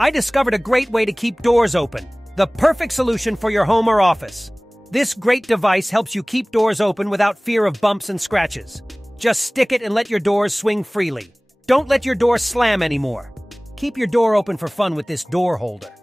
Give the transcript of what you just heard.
I discovered a great way to keep doors open. The perfect solution for your home or office. This great device helps you keep doors open without fear of bumps and scratches. Just stick it and let your doors swing freely. Don't let your door slam anymore. Keep your door open for fun with this door holder.